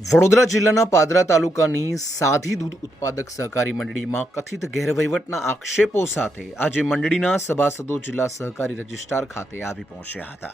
વડોદરા જિલ્લાના પાદરા તાલુકાની સાધી દૂધ ઉત્પાદક સહકારી મંડળીમાં કથિત ગેરવહીવટના આક્ષેપો સાથે આજે મંડળીના સભાસદો જિલ્લા સહકારી રજિસ્ટ્રાર ખાતે આવી પહોંચ્યા હતા,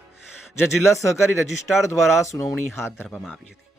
જ્યાં જિલ્લા સહકારી રજિસ્ટ્રાર દ્વારા સુનાવણી હાથ ધરવામાં આવી હતી.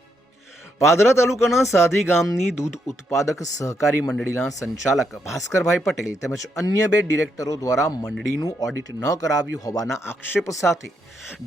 પાદરા તાલુકાના સાધી ગામની દૂધ ઉત્પાદક સહકારી મંડળીના સંચાલક ભાસ્કરભાઈ પટેલ તેમજ અન્ય બે ડિરેક્ટરો દ્વારા મંડળીનું ઓડિટ ન કરાવ્યું હોવાના આક્ષેપ સાથે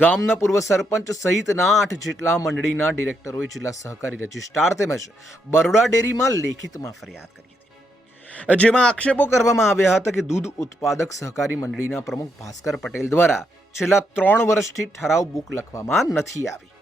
ગામના પૂર્વ સરપંચ સહિતના આઠ જેટલા મંડળીના ડિરેક્ટરોએ જિલ્લા સહકારી રજિસ્ટ્રાર તેમજ બરોડા ડેરીમાં લેખિતમાં ફરિયાદ કરી હતી. જેમાં આક્ષેપો કરવામાં આવ્યા હતા કે દૂધ ઉત્પાદક સહકારી મંડળીના પ્રમુખ ભાસ્કર પટેલ દ્વારા છેલ્લા ત્રણ વર્ષથી ઠરાવ બુક લખવામાં નથી આવી.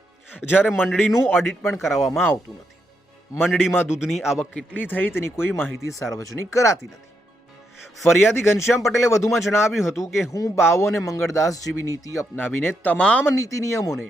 જ્યારે મંડળીનું ઓડિટ પણ કરાવવામાં આવતું નથી. મંડળીમાં દૂધની આવક કેટલી થઈ તેની કોઈ માહિતી સાર્વજનિક કરાતી નથી. ફરિયાદી ઘનશ્યામ પટેલે વધુમાં જણાવ્યું હતું કે, હું બાવો અને મંગળદાસ જેવી નીતિ અપનાવીને તમામ નીતિ નિયમોને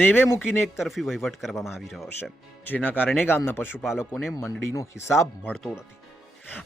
નેવે મૂકીને એક તરફી વહીવટ કરવામાં આવી રહ્યો છે, જેના કારણે ગામના પશુપાલકોને મંડળીનો હિસાબ મળતો નથી.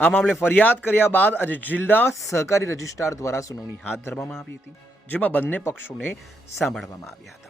આ મામલે ફરિયાદ કર્યા બાદ આજે જિલ્લા સહકારી રજિસ્ટ્રાર દ્વારા સુનાવણી હાથ ધરવામાં આવી હતી, જેમાં બંને પક્ષોને સાંભળવામાં આવ્યા હતા.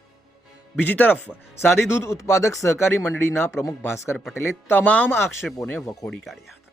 બીજી તરફ, સાદી દૂધ ઉત્પાદક સહકારી મંડળીના પ્રમુખ ભાસ્કર પટેલે તમામ આક્ષેપોને વખોડી કાઢ્યા હતા.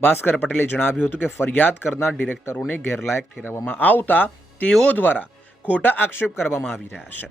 ભાસ્કર પટેલે જણાવ્યું હતું કે ફરિયાદ કરનાર ડિરેક્ટરોને ગેરલાયક ઠેરવવામાં આવતા તેઓ દ્વારા ખોટા આક્ષેપ કરવામાં આવી રહ્યા છે.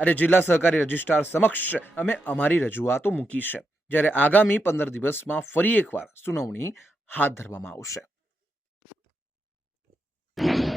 અને જિલ્લા સહકારી રજિસ્ટ્રાર સમક્ષ અમે અમારી રજૂઆતો મૂકી છે. જ્યારે આગામી પંદર દિવસમાં ફરી એકવાર સુનાવણી હાથ ધરવામાં આવશે.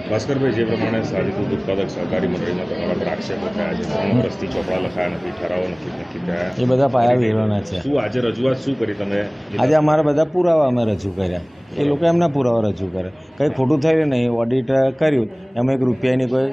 ભાસ્કરભાઈ જે પ્રમાણે સારી દૂધ ઉત્પાદક સહકારી મંડળીમાં તમારા પર આક્ષેપો થયા છે ત્રણ વર્ષથી ચોપડા લખાયા નથી ઠરાવો નથી નક્કી થયા. એ બધા પાયા વિહોણા છે. શું આજે રજૂઆત શું કરી તમે? આજે અમારા બધા પુરાવા અમે રજૂ કર્યા. એ લોકો એમના પુરાવા રજૂ કરે. કંઈ ખોટું થયું નહીં ઓડિટ કર્યું. એમાં એક રૂપિયાની કોઈ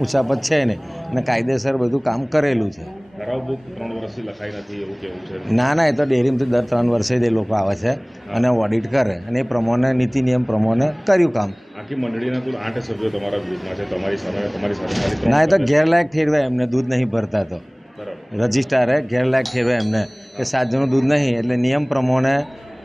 ઉછાપત છે નહીં. અને કાયદેસર બધું કામ કરેલું છે. ના ના એ તો ડેરીમાંથી દર ત્રણ વર્ષે જ એ લોકો આવે છે અને ઓડિટ કરે. અને એ પ્રમાણે નીતિ નિયમ પ્રમાણે કર્યું કામ. આખી મંડળીના કુલ આઠ સભ્યો તમારા ગ્રુપમાં છે. તમારી સામે તમારી સાથે ના એ તો ગેરલાયક ઠેરવાય એમને દૂધ નહીં ભરતા તો. બરાબર. રજિસ્ટ્રારે ગેરલાયક ઠેરવાય એમને. કે સાત જણનું દૂધ નહીં એટલે નિયમ પ્રમાણે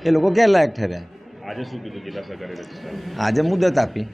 એ લોકો ગેરલાયક ઠેરે આજે શું કીધું? જિલ્લા સહકારી આજે મુદત આપી.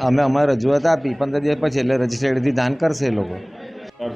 અમે અમારે રજૂઆત આપી. પંદર દિવસ પછી એટલે રજિસ્ટ્રેડથી દાન કરશે એ લોકો.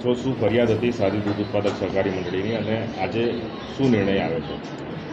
છો શું ફરિયાદ હતી સાદી દૂધ ઉત્પાદક સહકારી મંડળીની અને આજે શું નિર્ણય આવે છે?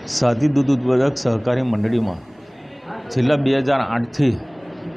સાદી દૂધ ઉત્પાદક સહકારી મંડળીમાં છેલ્લા બે હજાર આઠથી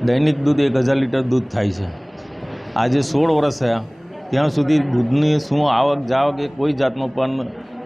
દૈનિક દૂધ એક હજાર લીટર દૂધ થાય છે. આજે સોળ વર્ષ થયા. ત્યાં સુધી દૂધની શું આવક જાવક એ કોઈ જાતનો પણ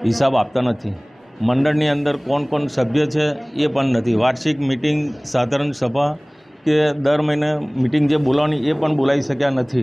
હિસાબ આપતા નથી. મંડળની અંદર કોણ કોણ સભ્ય છે એ પણ નથી. વાર્ષિક મિટિંગ, સાધારણ સભા કે દર મહિને મિટિંગ જે બોલાવવાની એ પણ બોલાવી શક્યા નથી.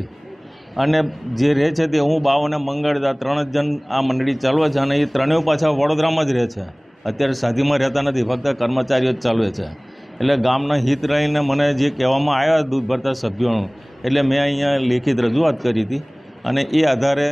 અને જે રહે છે તે હું, બાવ અને મંગળદા ત્રણ જ જણ આ મંડળી ચાલવે છે અને એ ત્રણેય પાછા વડોદરામાં જ રહે છે. અત્યારે સાધીમાં રહેતા નથી, ફક્ત કર્મચારીઓ જ ચાલવે છે. એટલે ગામના હિત રહીને મને જે કહેવામાં આવ્યા દૂધ ભરતા સભ્યોનું, એટલે મેં અહીંયા લેખિત રજૂઆત કરી હતી અને એ આધારે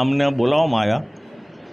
અમને બોલાવવામાં આવ્યા.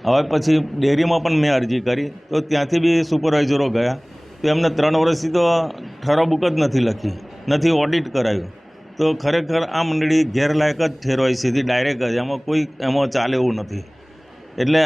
હવે પછી ડેરીમાં પણ મેં અરજી કરી, તો ત્યાંથી બી સુપરવાઇઝરો ગયા. તો એમને ત્રણ વર્ષથી તો ઠરાવ જ નથી લખી, નથી ઓડિટ કરાયું. તો ખરેખર આ મંડળી ગેરલાયક જ ઠેરવાય સીધી, ડાયરેક્ટ જ, એમાં કોઈ, એમાં ચાલે એવું નથી. એટલે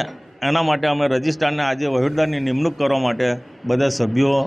એના માટે અમે રજિસ્ટ્રારને આજે વહીવટદારની નિમણૂક કરવા માટે બધા સભ્યો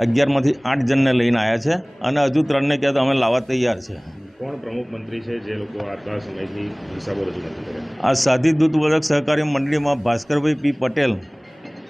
અગિયારમાંથી આઠ જણને લઈને આવ્યા છે અને હજુ ત્રણને તો અમે લાવવા તૈયાર છે. કોણ પ્રમુખ મંત્રી છે જે લોકો આટલા સમયથી હિસાબો રજૂ નથી કર્યા? આ સાધી દૂધ સહકારી મંડળીમાં ભાસ્કરભાઈ પી પટેલ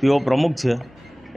તેઓ પ્રમુખ છે.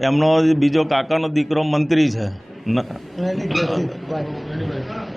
એમનો બીજો કાકાનો દીકરો મંત્રી છે.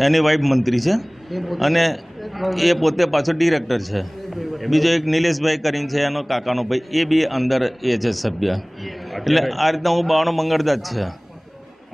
એની વાઇફ મંત્રી છે. અને એ પોતે પાછો ડિરેક્ટર છે. બીજો એક નિલેશભાઈ કરીને છે એનો કાકાનો ભાઈ એ બી અંદર એ છે સભ્ય. એટલે આ રીતના હું બાવણો મંગળદાસ છે.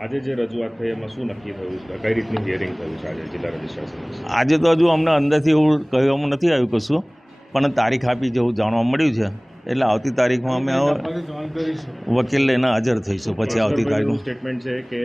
આજે જે રજૂઆત થઈ એમાં શું નક્કી થયું છે? કઈ રીતનું હિયરિંગ થયું છે આજે જિલ્લા રજિસ્ટ્રાર આજે તો હજુ અમને અંદરથી એવું કહેવામાં નથી આવ્યું કશું પણ તારીખ આપી જેવું જાણવા મળ્યું છે. એટલે આવતી તારીખમાં અમે વકીલ લઈને હાજર થઈશું પછી આવતી તારીખ સ્ટેટમેન્ટ છે કે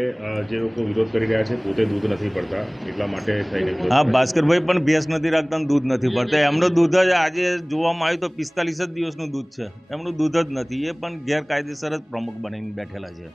જે લોકો વિરોધ કરી રહ્યા છે પોતે દૂધ નથી પડતા એટલા માટે થઈને હા ભાસ્કરભાઈ પણ ભેંસ નથી રાખતા દૂધ નથી પડતા. એમનું દૂધ જ આજે જોવામાં આવ્યું તો પિસ્તાલીસ જ દિવસનું દૂધ છે. એમનું દૂધ જ નથી. એ પણ ગેરકાયદેસર જ પ્રમુખ બનીને બેઠેલા છે.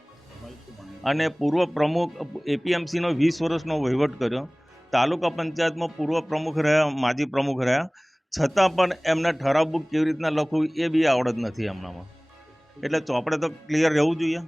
અને પૂર્વ પ્રમુખ એપીએમસીનો વીસ વર્ષનો વહીવટ કર્યો. તાલુકા પંચાયતમાં પૂર્વ પ્રમુખ રહ્યા, માજી પ્રમુખ રહ્યા. છતાં પણ એમને ઠરાવ બુક કેવી રીતના લખવું એ બી આવડત નથી એમનામાં. એટલે ચોપડે તો ક્લિયર રહેવું જોઈએ.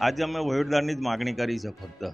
આજે અમે વહીવટદારની જ માગણી કરી છે ફક્ત.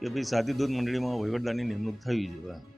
કે ભાઈ સાદી દૂધ મંડળીમાં વહીવટદારની નિમણૂક થવી જોઈએ.